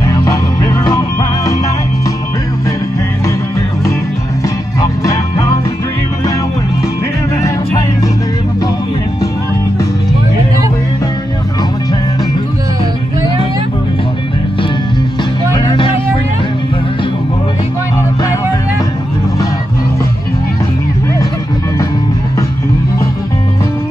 Down by the river on a fine night, a bitter, bitter, crazy, bitter, bitter. Talking about Connor's